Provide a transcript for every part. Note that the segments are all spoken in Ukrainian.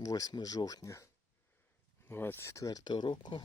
8 жовтня 24 року.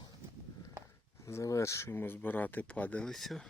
Завершуємо збирати падалицю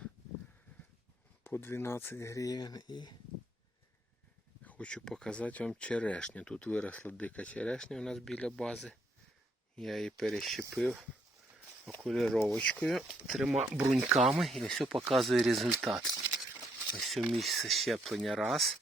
по 12 гривень і хочу показати вам черешню. Тут виросла дика черешня у нас біля бази. Я її перещепив окуліровочкою трьома бруньками і ось показує результат. Ось місце щеплення раз,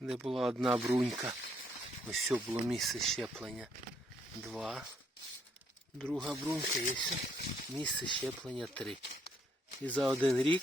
де була одна брунька. Ось було місце щеплення два. Друга брунька і місце щеплення три. І за один рік,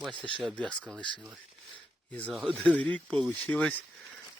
бачите, ще обв'язка лишилась. І за один рік вийшло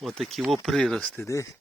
отакі прирости, десь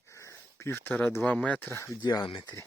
півтора-два метра в діаметрі.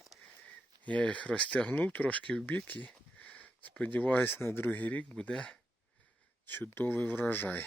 Я їх розтягнув трошки в бік і сподіваюся на другий рік буде чудовий врожай.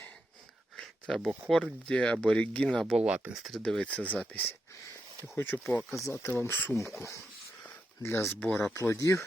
Це або Хорді, або Регіна, або Лапінстр. Дивиться записі. Я хочу показати вам сумку для збору плодів,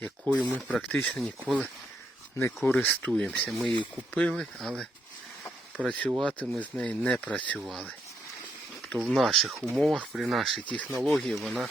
якою ми практично ніколи не користуємося. Ми її купили, але працювати ми з нею не працювали. Тобто в наших умовах, при нашій технології, вона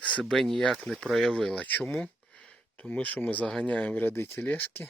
себе ніяк не проявила. Чому? Тому що ми заганяємо в ряди тележки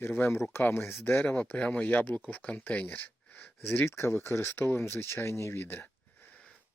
і рвемо руками з дерева прямо яблуко в контейнер. Зрідка використовуємо звичайні відра.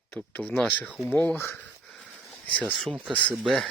Тобто в наших умовах ця сумка себе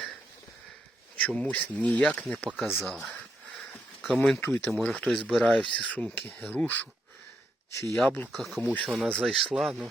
чомусь ніяк не показала. Коментуйте, може хтось збирає в ці сумки грушу чи яблука, комусь вона зайшла. Ну,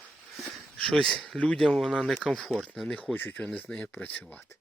щось людям вона некомфортна, не хочуть вони з нею працювати.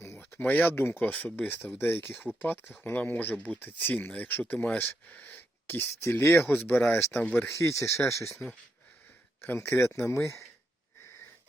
От. Моя думка особиста, в деяких випадках вона може бути цінна. Якщо ти маєш якісь телегу, збираєш там верхи чи ще щось, ну конкретно ми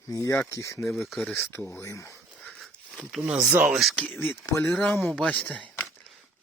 ніяк їх не використовуємо. Тут у нас залишки від поліраму, бачите,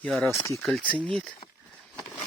яровський кальциніт.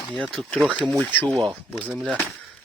Я тут трохи мульчував, бо земля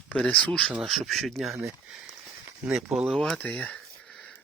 пересушена, щоб щодня не, не поливати, я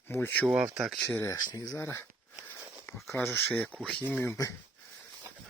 мульчував так черешню. І зараз покажу ще яку хімію ми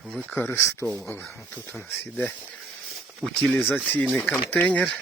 використовували. Тут у нас йде утилізаційний контейнер.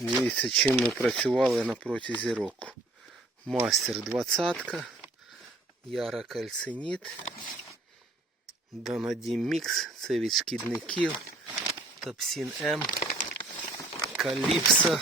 Дивіться, чим ми працювали на протязі року. Мастер 20, Яра Кальциніт, Донадім Мікс, це від шкідників, Топсін М, Каліпсо,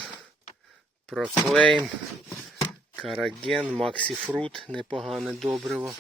Проклейм, Караген, Максіфрут, непогане добриво.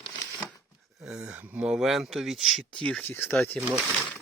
Е, Мовенто від щитівки. Кстати,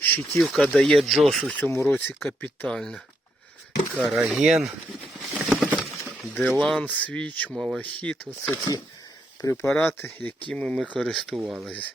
щитівка дає Джосу в цьому році капітально. Караген, Делан, Свіч, Малахіт. Оце ті препарати, якими ми користувалися.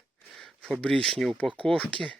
Фабричні упаковки,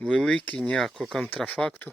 великі, ніякого контрафакту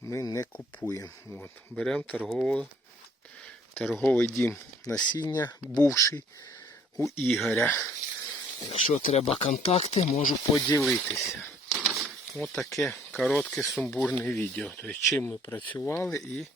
ми не купуємо. От. Беремо торгово, торговий дім насіння, бувший у Ігоря. Якщо треба контакти, можу поділитися. Ось таке коротке сумбурне відео. Тобто, чим ми працювали і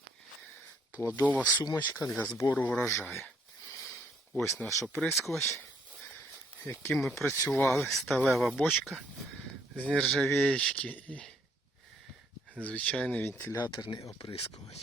плодова сумочка для збору врожаю. Ось наш оприскувач, яким ми працювали. Сталева бочка з нержавієчки і звичайний вентиляторний оприскувач.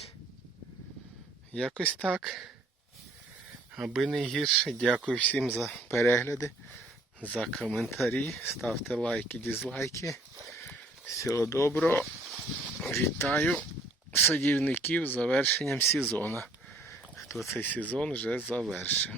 Якось так. Аби не гірше. Дякую всім за перегляди, за коментарі. Ставте лайки, дізлайки. Всього доброго. Вітаю садівників з завершенням сезону. Хто цей сезон вже завершив.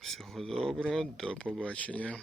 Всього доброго, до побачення.